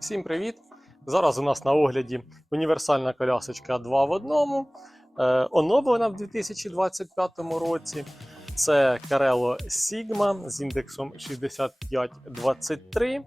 Всім привіт! Зараз у нас на огляді універсальна колясочка 2 в одному, е, оновлена в 2025 році. Це Carello Sigma з індексом 6523.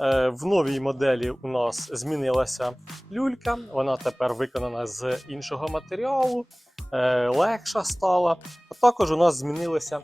Е, В новій моделі у нас змінилася люлька, вона тепер виконана з іншого матеріалу, е, легша стала. А також у нас змінилися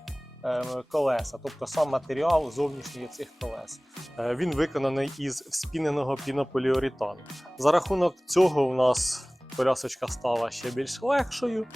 колеса, тобто сам матеріал зовнішній цих колес. Е, Він виконаний із вспіненого пінополіуретану. За рахунок цього у нас колясочка стала ще більш легшою.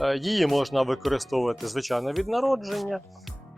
Е, Її можна використовувати звичайно від народження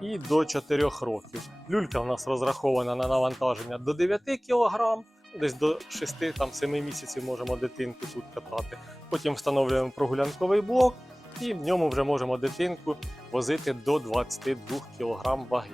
і до 4 років. Люлька у нас розрахована на навантаження до 9 кг, десь до 6-7 місяців можемо дитинку тут катати. Потім встановлюємо прогулянковий блок і в ньому вже можемо дитинку возити до 22 кг ваги.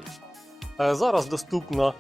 Е, Зараз доступно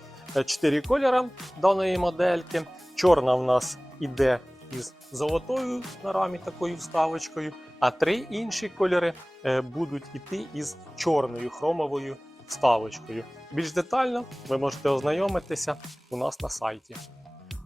4 кольори даної модельки. Чорна в нас іде із золотою на рамі такою вставочкою, а три інші кольори е, будуть іти із чорною хромовою вставочкою. Більш детально ви можете ознайомитися у нас на сайті.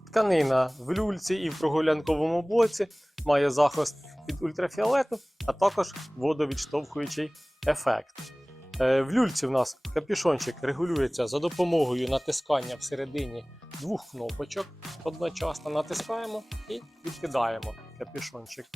Тканина в люльці і в прогулянковому блоці має захист від ультрафіолету, а також водовідштовхуючий ефект. Е, В люльці в нас капюшончик регулюється за допомогою натискання всередині двох кнопочок. Одночасно натискаємо і відкидаємо капюшончик.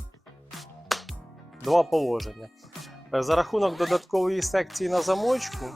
Два положення. Е, За рахунок додаткової секції на замочку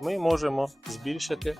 ми можемо збільшити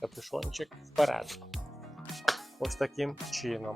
капюшончик вперед. Ось таким чином.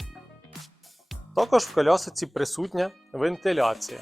Також в колясиці присутня вентиляція.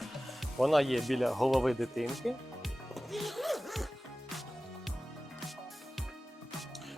Вона є біля голови дитинки.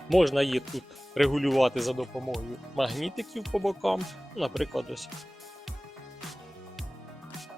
Можна її тут регулювати за допомогою магнітиків по бокам, наприклад, ось.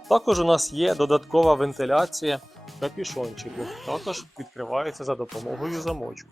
Також у нас є додаткова вентиляція капюшончику. Також відкривається за допомогою замочку.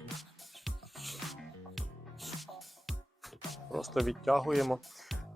Просто відтягуємо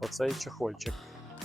оцей чехольчик.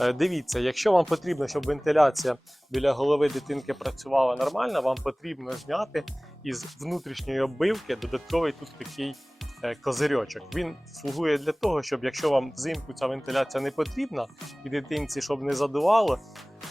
Е, Дивіться, якщо вам потрібно, щоб вентиляція біля голови дитинки працювала нормально, вам потрібно зняти із внутрішньої оббивки додатковий тут такий е, козирьочок. Він слугує для того, щоб якщо вам взимку ця вентиляція не потрібна і дитинці, щоб не задувало,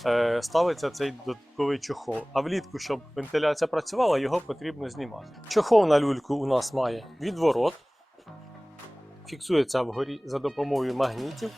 е, ставиться цей додатковий чохол. А влітку, щоб вентиляція працювала, його потрібно знімати. Чохол на люльку у нас має відворот, фіксується вгорі за допомогою магнітів,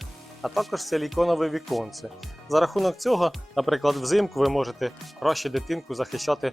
а також силіконове віконце. За рахунок цього, наприклад, взимку ви можете краще дитинку захищати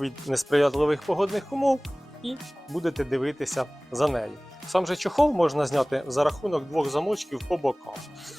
від несприятливих погодних умов і будете дивитися за нею. Сам же чохол можна зняти за рахунок двох замочків по бокам.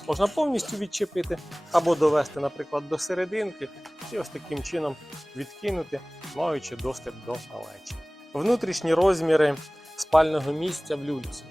Можна повністю відчепити або довести, наприклад, до серединки і ось таким чином відкинути, маючи доступ до малечі. Внутрішні розміри спального місця в люльці.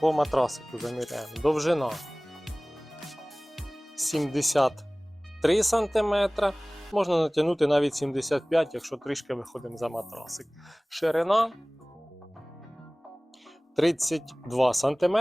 По матрасику заміряємо. Довжина 73 см. Можна натягнути навіть 75, якщо трішки виходимо за матрасик. Ширина 32 см.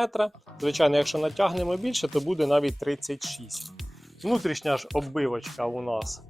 Звичайно, якщо натягнемо більше, то буде навіть 36 Внутрішня ж оббивочка у нас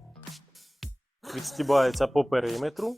відстібається по периметру.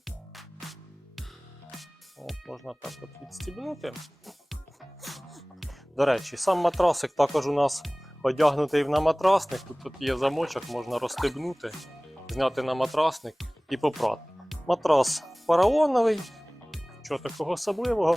От, можна так от відстібнути. До речі, сам матрасик також у нас одягнутий на матрасник. Тут, тут є замочок, можна розстебнути, зняти на матрасник і попрати. Матрас поролоновий, чого такого особливого.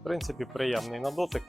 В принципі, приємний на дотик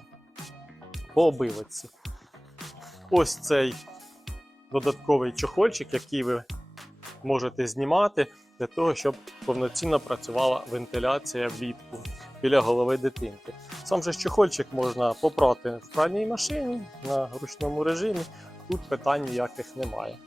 по обивочці. Ось цей додатковий чохольчик, який ви можете знімати для того, щоб повноцінно працювала вентиляція влітку біля голови дитинки. Сам же ж чохольчик можна попрати в пральній машині на ручному режимі. Тут питань ніяких немає.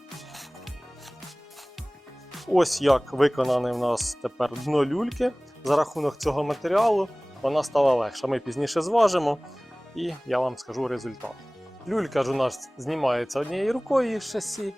Ось як виконане в нас тепер дно люльки. За рахунок цього матеріалу вона стала легша. Ми пізніше зважимо і я вам скажу результат. Люлька ж у нас знімається однією рукою з шасі.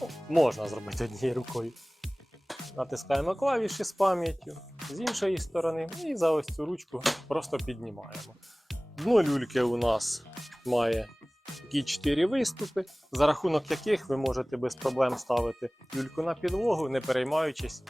Ну, можна зробити однією рукою. Натискаємо клавіші з пам'яттю з іншої сторони, і за ось цю ручку просто піднімаємо. Дно люльки у нас має такі 4 виступи, за рахунок яких ви можете без проблем ставити люльку на підлогу, не переймаючись,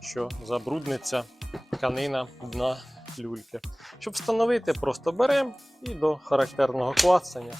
що забрудниться тканина дна люльки. Щоб встановити, просто беремо і до характерного клацання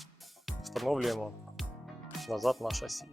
встановлюємо назад на шасі.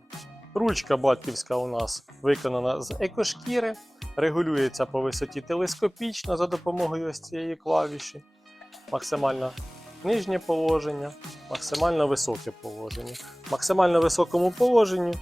Ручка батьківська у нас виконана з екошкіри, регулюється по висоті телескопічно за допомогою ось цієї клавіші. Максимально нижнє положення, максимально високе положення. В максимально високому положенні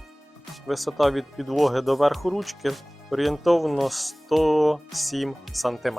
висота від підлоги до верху ручки орієнтовно 107 см.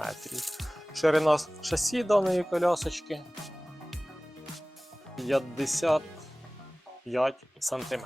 Ширина шасі даної колясочки 55 см.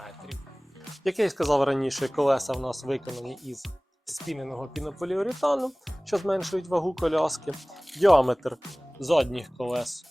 Як я й сказав раніше, колеса в нас виконані із спіненого пінополіуретану, що зменшують вагу коляски. Діаметр задніх колес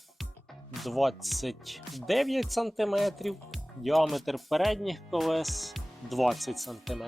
29 см, діаметр передніх колес 20 см.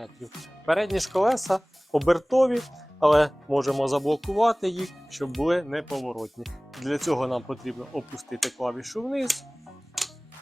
Передні ж колеса обертові, але можемо заблокувати їх, щоб були неповоротні. Для цього нам потрібно опустити клавішу вниз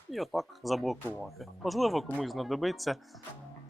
і отак заблокувати. Можливо, комусь знадобиться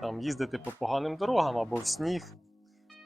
там, їздити по поганим дорогам або в сніг,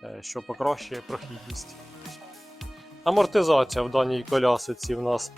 е, що покращує прохідність. Амортизація в даній колясиці в нас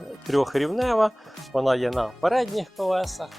е, трьохрівнева, вона є на передніх колесах,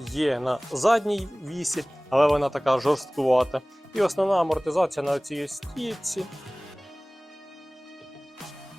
є на задній вісі, але вона така жорсткувата. І основна амортизація на цій стійці.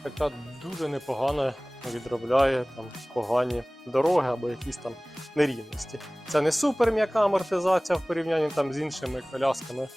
Така дуже непогано відробляє там погані дороги або якісь там нерівності. Це не супер м'яка амортизація в порівнянні там з іншими колясками,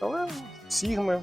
але сігми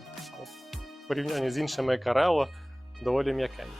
в порівнянні з іншими Карело доволі м'якенькі.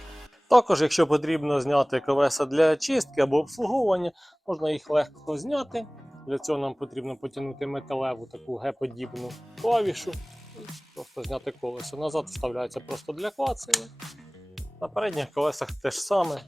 Також, якщо потрібно зняти колеса для чистки або обслуговування, можна їх легко зняти. Для цього нам потрібно потягнути металеву таку Г-подібну клавішу просто зняти колесо. Назад вставляється просто для клацання. На передніх колесах те ж саме.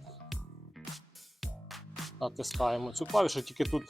Натискаємо цю клавішу, тільки тут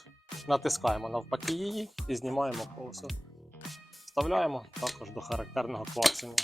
натискаємо навпаки її і знімаємо колесо. Вставляємо також до характерного клацання.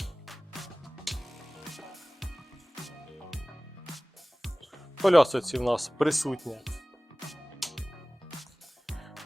В колясоці в нас присутня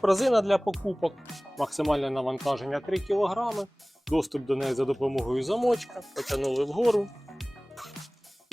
корзина для покупок, максимальне навантаження 3 кг, доступ до неї за допомогою замочка, потягнули вгору.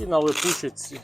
І на липучці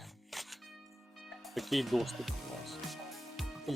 такий доступ у нас.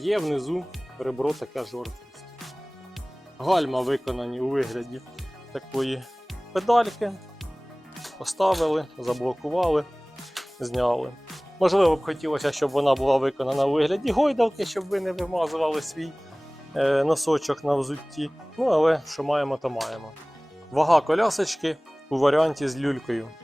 Є внизу ребро таке жорсткість. Гальма виконані у вигляді такої педальки. Поставили, заблокували, зняли. Можливо, б хотілося, щоб вона була виконана у вигляді гойдалки, щоб ви не вимазували свій е, носочок на взутті. Ну, але що маємо, то маємо. Вага колясочки у варіанті з люлькою. –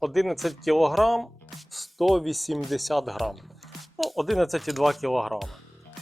11 кг 180 грам. Ну, 11,2 кг.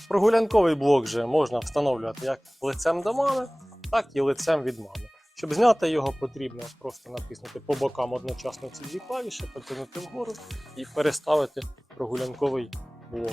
Прогулянковий блок же можна встановлювати як лицем до мами, так і лицем від мами. Щоб зняти його, потрібно просто натиснути по бокам одночасно ці дві клавіші, потягнути вгору і переставити прогулянковий блок.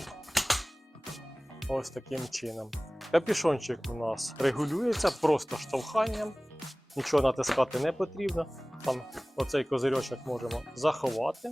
Ось таким чином. Капішончик у нас регулюється просто штовханням, нічого натискати не потрібно. Там оцей козирьочок можемо заховати.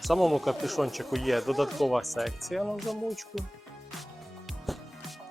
В самому капюшончику є додаткова секція на замочку,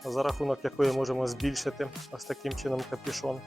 за рахунок якої можемо збільшити ось таким чином капюшон.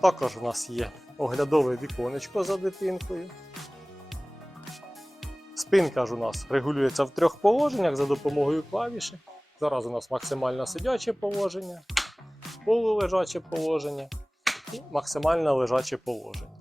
Також у нас є оглядове віконечко за дитинкою. Спинка ж у нас регулюється в трьох положеннях за допомогою клавіші. Зараз у нас максимально сидяче положення, полулежаче положення і максимально лежаче положення.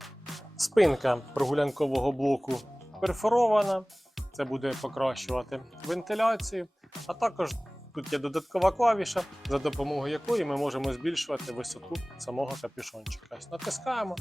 Спинка прогулянкового блоку перфорована, це буде покращувати вентиляцію. А також тут є додаткова клавіша, за допомогою якої ми можемо збільшувати висоту самого капюшончика. Натискаємо,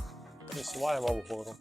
пересуваємо вгору.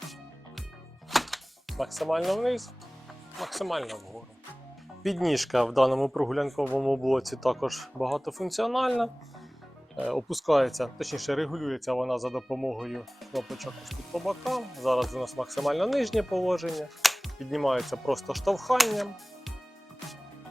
Максимально вниз, максимально вгору. Підніжка в даному прогулянковому блоці також багатофункціональна. Е, Опускається, точніше регулюється вона за допомогою кнопочок по бокам. Зараз у нас максимально нижнє положення. Піднімається просто штовханням.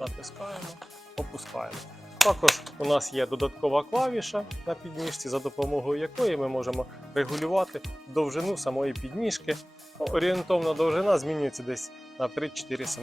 Натискаємо, опускаємо. Також у нас є додаткова клавіша на підніжці, за допомогою якої ми можемо регулювати довжину самої підніжки. Орієнтовна довжина змінюється десь на 3-4 см.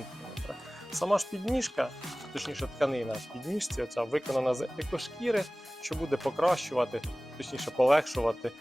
Сама ж підніжка, точніше тканина в підніжці, оця виконана з екошкіри, що буде покращувати, точніше полегшувати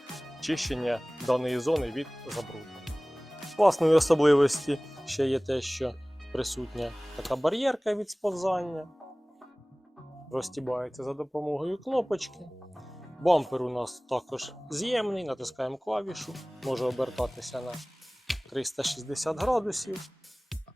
чищення даної зони від забруднення. Класною особливості ще є те, що присутня така бар'єрка від сповзання. Розтібається за допомогою кнопочки. Бампер у нас також з'ємний, натискаємо клавішу, може обертатися на 360 градусів.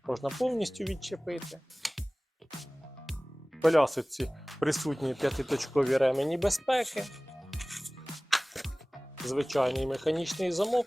Можна повністю відчепити. В Колясиці присутні п'ятиточкові ремені безпеки, звичайний механічний замок.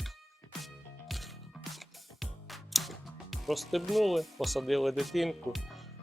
Розстебнули, посадили дитинку,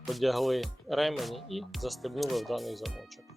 одягли ремені і застебнули в даний замочок.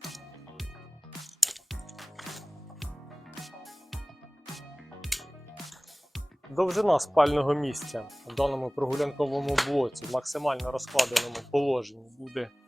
Довжина спального місця в даному прогулянковому блоці в максимально розкладеному положенні буде –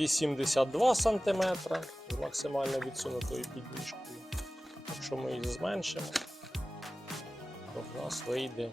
82 см з максимально відсунутою підніжкою. Якщо ми її зменшимо, то в нас вийде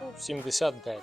ну, 79.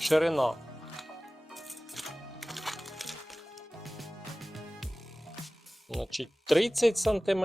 Ширина 30 см.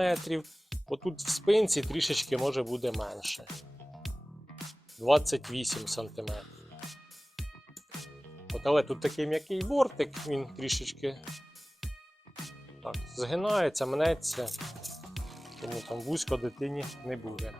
Отут в спинці трішечки може буде менше. 28 см. От, але тут такий м'який бортик, він трішечки так, згинається, мнеться, тому там вузько дитині не буде.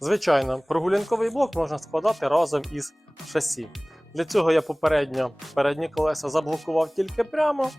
Звичайно, прогулянковий блок можна складати разом із шасі. Для цього я попередньо передні колеса заблокував тільки прямо,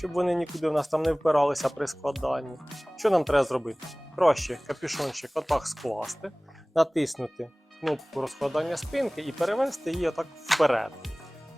щоб вони нікуди в нас там не впиралися при складанні. Що нам треба зробити? Краще капюшончик отак скласти, натиснути кнопку розкладання спинки і перевести її отак вперед.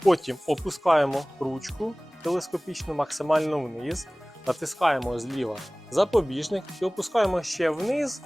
Потім опускаємо ручку телескопічну максимально вниз, натискаємо зліва запобіжник і опускаємо ще вниз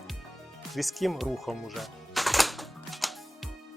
різким рухом уже.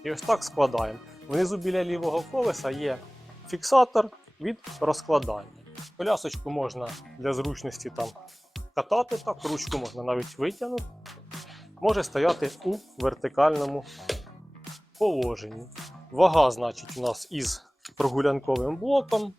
І ось так складаємо. Внизу біля лівого колеса є фіксатор від розкладання. Колясочку можна для зручності там катати, так, ручку можна навіть витягнути. Може стояти у вертикальному положенні. Вага, значить, у нас із прогулянковим блоком.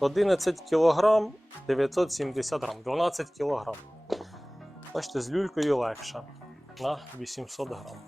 Одинадцять кілограм 970 грам, 12 кілограм. Бачите, з люлькою легша на 800 грам.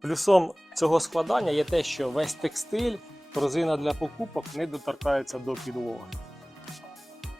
Плюсом цього складання є те, що весь текстиль, корзина для покупок не доторкається до підлоги.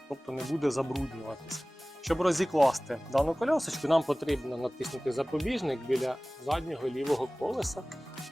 Тобто не буде забруднюватися. Щоб розікласти дану колясочку, нам потрібно натиснути запобіжник біля заднього лівого колеса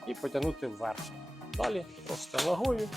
і потягнути вверх. Далі просто ногою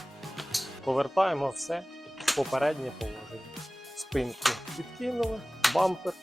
повертаємо все в попереднє положення. Спинку відкинули, бампер.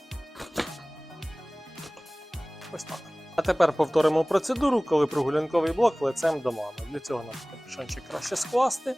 Ось так. А тепер повторимо процедуру, коли прогулянковий блок лицем до мами. Для цього нам капюшончик краще скласти.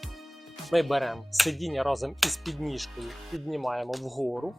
Ми беремо сидіння разом із підніжкою, піднімаємо вгору,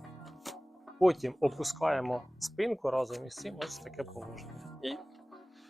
потім опускаємо спинку разом із цим ось таке положення. І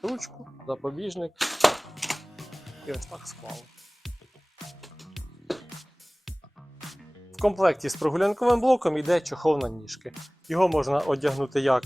ручку, запобіжник. І ось так склали. В комплекті з прогулянковим блоком йде чохол на ніжки. Його можна одягнути як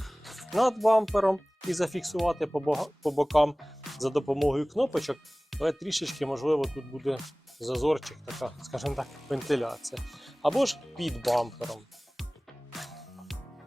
над бампером і зафіксувати по, бокам за допомогою кнопочок, але трішечки, можливо, тут буде зазорчик, така, скажімо так, вентиляція. Або ж під бампером.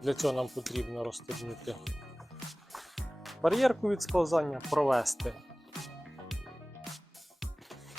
Для цього нам потрібно розстебнути бар'єрку від сповзання, провести.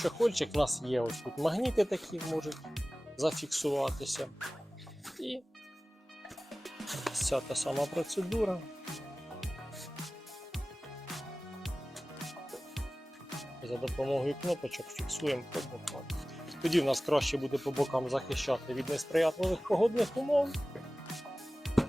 Чохольчик у нас є ось тут магніти такі можуть зафіксуватися. І ця та сама процедура. За допомогою кнопочок фіксуємо по бокам. Тоді в нас краще буде по бокам захищати від несприятливих погодних умов.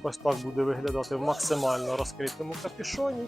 Ось так буде виглядати в максимально розкритому капюшоні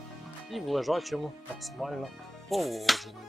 і в лежачому максимально положенні.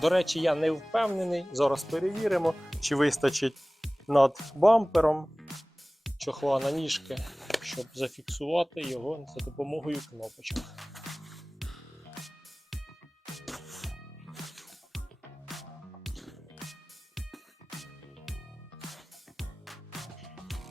До речі, я не впевнений. Зараз перевіримо, чи вистачить над бампером чохла на ніжки, щоб зафіксувати його за допомогою кнопочок.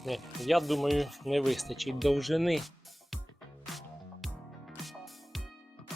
Ні, я думаю, не вистачить довжини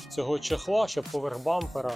цього чехла, щоб поверх бампера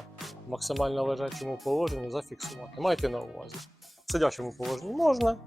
в максимально лежачому положенні зафіксувати. Майте на увазі. В сидячому положенні можна,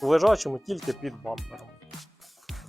в лежачому тільки під бампером.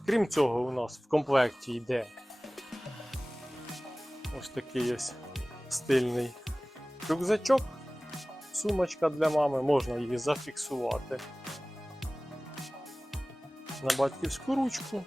Крім цього, у нас в комплекті йде ось такий ось стильний рюкзачок, сумочка для мами, можна її зафіксувати на батьківську ручку.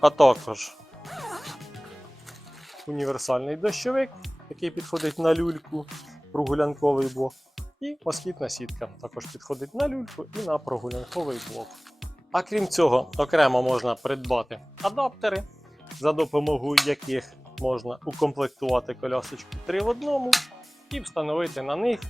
А також універсальний дощовик, який підходить на люльку, прогулянковий блок. І москітна сітка також підходить на люльку і на прогулянковий блок. А крім цього, окремо можна придбати адаптери, за допомогою яких можна укомплектувати колясочку 3 в одному і встановити на них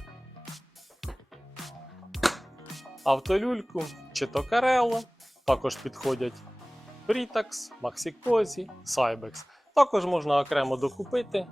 автолюльку чи то Карело. Також підходять Britax, Maxikozi, Cybex. Також можна окремо докупити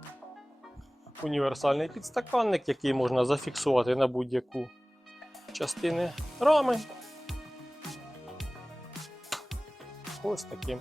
універсальний підстаканник, який можна зафіксувати на будь-яку частину рами. Ось таким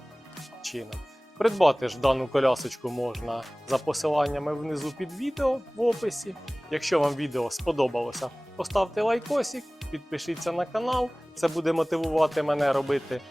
чином. Придбати ж дану колясочку можна за посиланнями внизу під відео в описі. Якщо вам відео сподобалося, поставте лайкосик, підпишіться на канал. Це буде мотивувати мене робити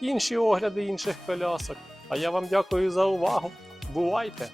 інші огляди інших колясок. А я вам дякую за увагу. Бувайте!